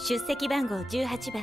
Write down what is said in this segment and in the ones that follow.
出席番号18番。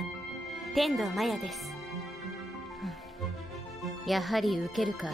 天童マヤです。やはり受けるか。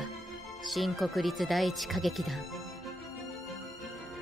新国立第一歌劇団。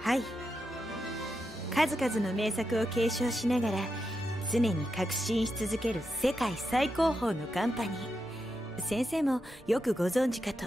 はい。数々の名作を継承しながら常に革新し続ける世界最高峰のカンパニー。先生もよくご存知かと。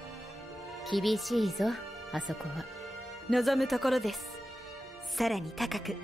厳しいぞあそこは。望むところです。さらに高く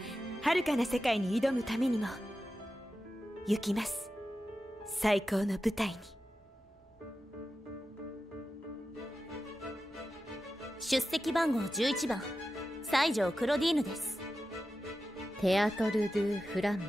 遥かな世界に挑むためにも行きます。最高の舞台に。出席番号11番。西条クロディーヌです。テアトル・ドゥ・フラム。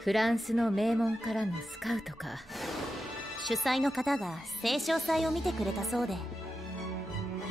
フランスの名門からのスカウトか。主催の方が青少祭を見てくれたそうで。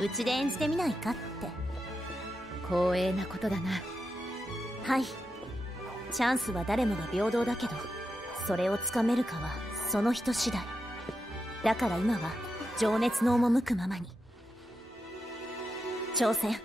うちで演じてみないかって。光栄なことだなはい。チャンスは誰もが平等だけどそれをつかめるかはその人次第。だから今は情熱の赴くままに。挑戦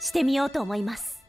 してみようと思います。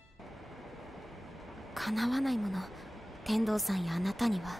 叶わないもの天童さんやあなたには。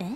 え？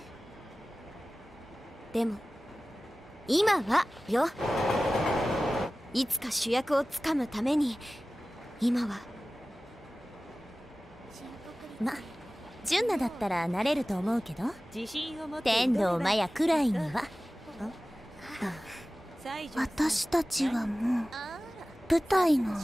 でも今はよ。いつか主役をつかむために今はま純奈だったらなれると思うけど。自信を持って天童マヤくらいには。私たちはもう舞台の上。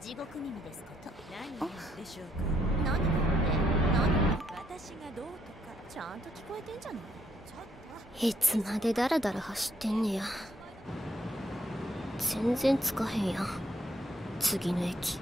地獄耳ですこと。何でしょうか何何私がどうとか。ちゃんと聞こえてんじゃない？いつまでダラダラ走ってんねや。全然つかへんやん。次の駅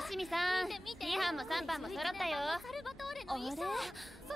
星見さん2班も3班も揃ったよ。あ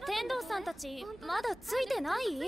れ？天童さんたちまだついてない？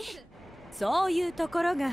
そういうところが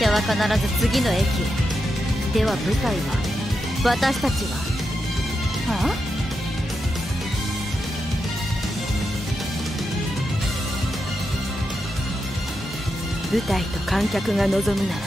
列車は必ず次の駅では舞台は私たちは。は舞台と観客が望むなら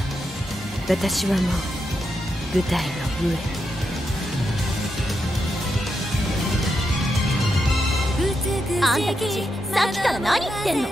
私はもう舞台の上。あんたたちさっきから何言ってんの？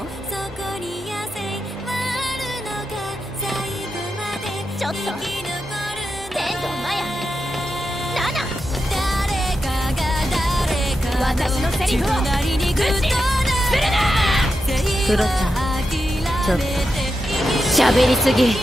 っと天童マヤナナ私のセリフを無視するなクロちゃんちょっと。喋りすぎ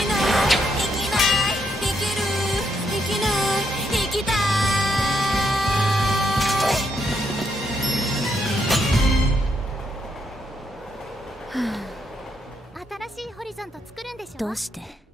新しいホリゾント作るんでしょ？どうして？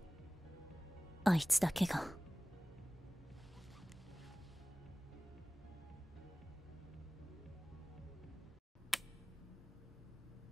あいつだけが。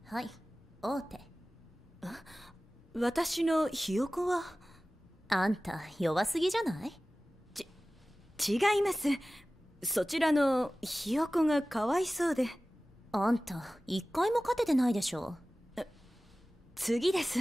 はい大手。私のひよこは？あんた弱すぎじゃない？違います。そちらのひよこがかわいそうで。あんた一回も勝ててないでしょ？次です。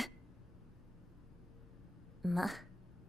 ま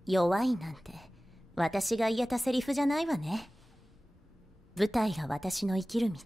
弱いなんて私が言えたセリフじゃないわね。舞台が私の生きる道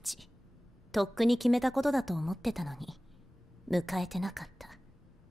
とっくに決めたことだと思ってたのに迎えてなかった。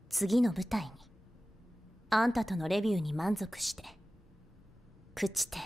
次の舞台にあんたとのレビューに満足して朽ちて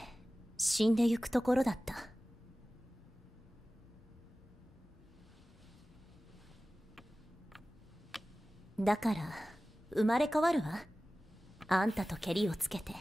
死んでゆくところだった。だから生まれ変わるわ。あんたとケリをつけて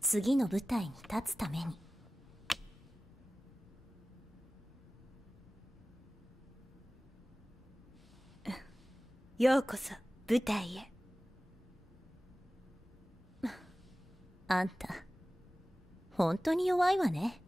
次の舞台に立つために。ようこそ舞台へ。あんた本当に弱いわね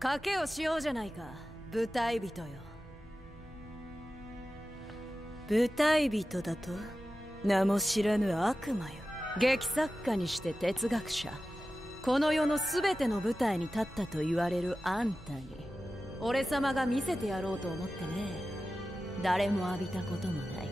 賭けをしようじゃないか。舞台人よ。舞台人だと？名も知らぬ悪魔よ。劇作家にして哲学者。この世の全ての舞台に立ったと言われるあんたに。俺様が見せてやろうと思ってね。誰も浴びたこともない。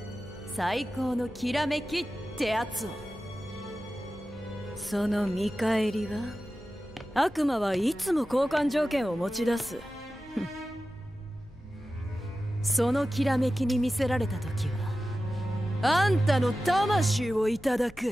最高のきらめきってやつを。その見返りは？悪魔はいつも交換条件を持ち出す。そのきらめきに見せられた時はあんたの魂をいただく。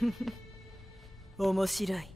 面白い。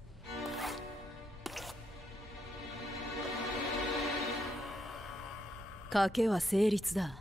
賭けは成立だ。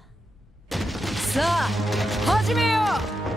さあ始めよう！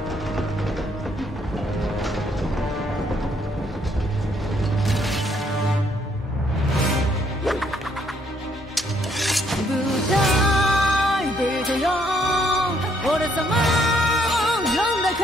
俺様を呼んだか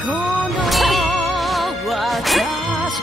この私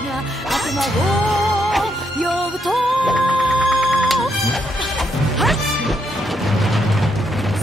が悪魔を呼ぶと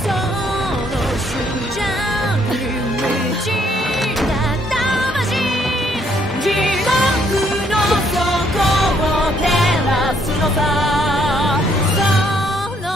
その瞬間に満ちた魂地獄の底を照らすのさその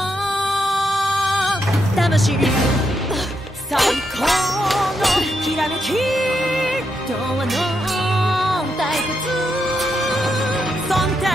魂のきらめきとはの大切そんで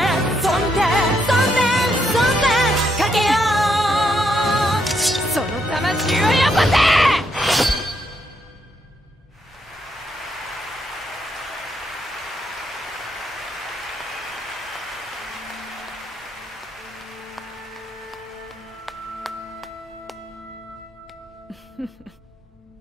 そんで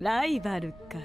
ライバルか。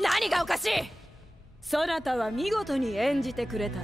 何がおかしい！そなたは見事に演じてくれた。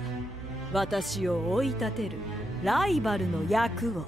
私を追い立てる。ライバルの役を。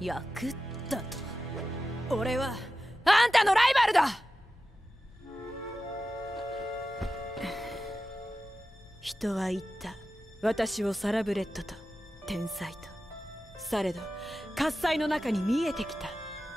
役だと。俺はあんたのライバルだ！人は言った。私をサラブレッドと天才と。されど喝采の中に見えてきた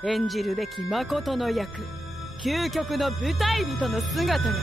演じるべき誠の役究極の舞台人の姿が。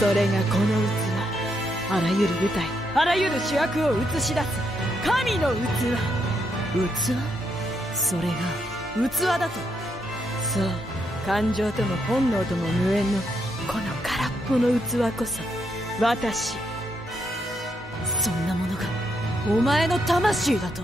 それがこの器あらゆる舞台あらゆる主役を映し出す神の器。器？それが器だと。そう感情とも本能とも無縁のこの空っぽの器こそ私。そんなものがお前の魂だと。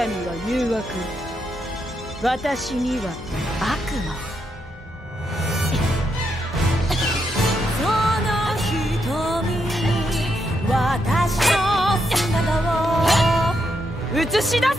聖者には誘惑。私には悪魔。その瞳に私の姿を。映し出せ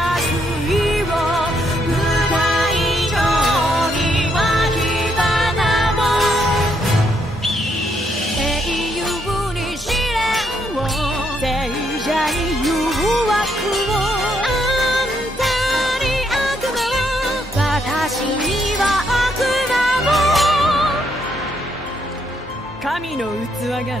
神の器が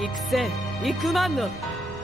育成幾万の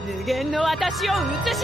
無限の私を映し出す。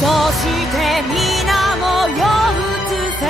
そして皆もよ映せ。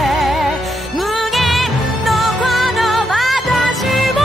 無限のこの私も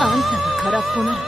あんたが空っぽなら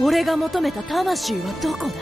俺が求めた魂はどこだ？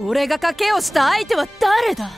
俺が賭けをした相手は誰だ？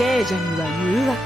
聖女には誘惑。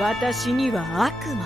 私には悪魔。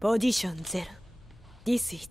ポジションゼロ。This is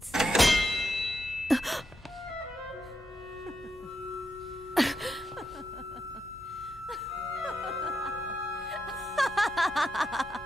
ハハハハ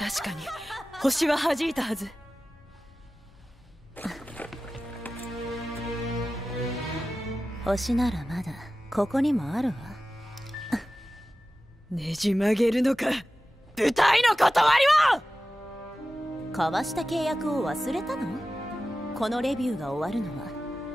確かに。星は弾いたはず。星ならまだここにもあるわ。ねじ曲げるのか。舞台の断りを！交わした契約を忘れたの？このレビューが終わるのは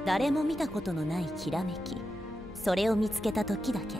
誰も見たことのないきらめき。それを見つけた時だけ。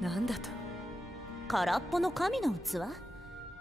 なんだと？空っぽの神の器？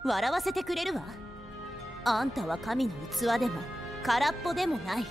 笑わせてくれるわ。あんたは神の器でも空っぽでもない。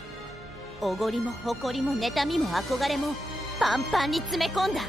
おごりも誇りも妬みも憧れもパンパンに詰め込んだ。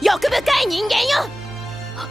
欲深い人間よ！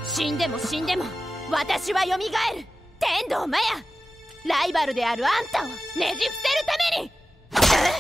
死んでも死んでも私は蘇る。天道マヤライバルであるあんたをねじ伏せるため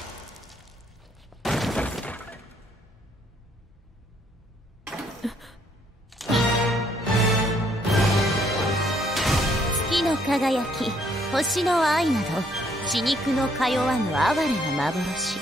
に！輝き星の愛など血肉の通わぬ哀れな幻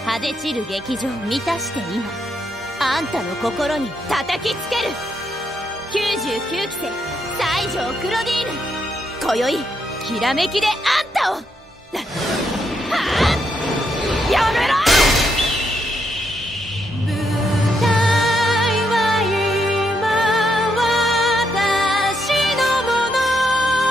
派手散る劇場を満たして今あんたの心に叩きつける。99期生西条クロディーヌ。今宵きらめきであんたを。やめろ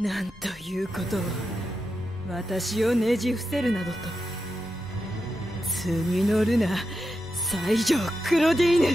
なんということを私をねじ伏せるなどと。図に乗るな西条クロディーヌ。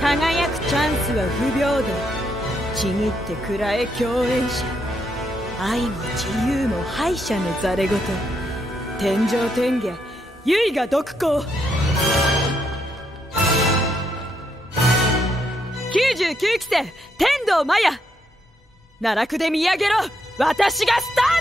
輝くチャンスは不平等。ちぎって食らえ共演者。愛も自由も敗者のざれ言。天上天下。唯が独行99期生天童マヤ奈落で見上げろ。私がスター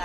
っ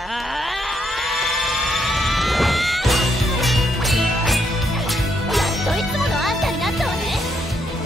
といつものあんたになったわね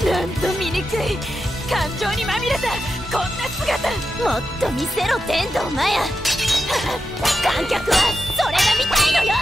なんと醜い感情にまみれた。こんな姿。もっと見せろ天童マヤ。観客はそれが見たいのよ。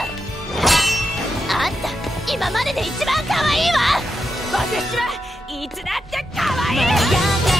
あんた今までで一番可愛いわ。私はいつだって可愛い。あ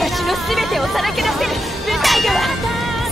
私の全てをさらけ出せる。舞台では。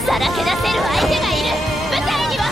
さらけ出せる相手がいる。舞台には。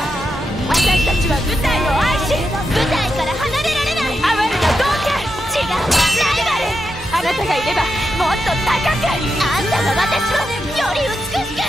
私たちは舞台を愛し舞台から離れられない。哀れな同違う。ライバル。あなたがいればもっと高く。あんたが私をより美しく。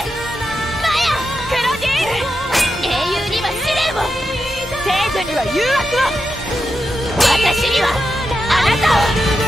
マヤクロディール。英雄には試練を。聖女には誘惑を。私にはあなたを。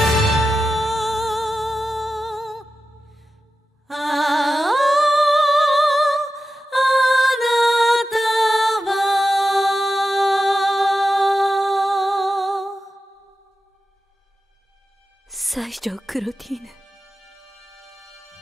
長クロティーヌ。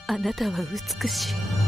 あなたは美しい。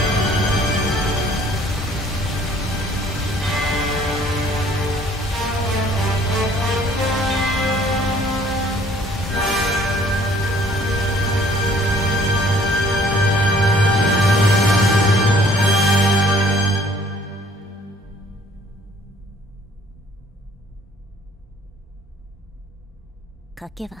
けは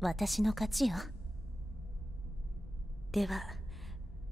私の勝ちよ。では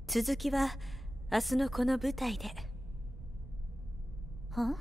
続きは明日のこの舞台で。は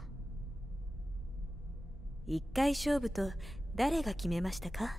一回勝負と誰が決めましたか？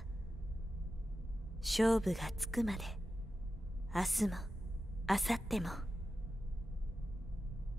勝負がつくまで。明日も明後日も。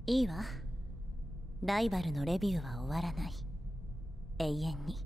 いいわ。ライバルのレビューは終わらない。永遠に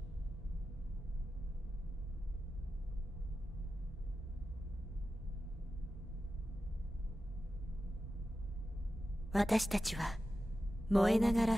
私たちは燃えながら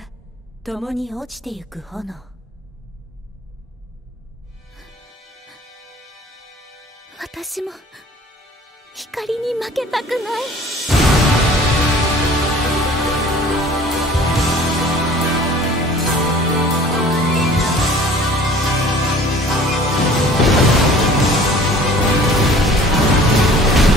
共に落ちてゆく炎。私も光に負けたくない。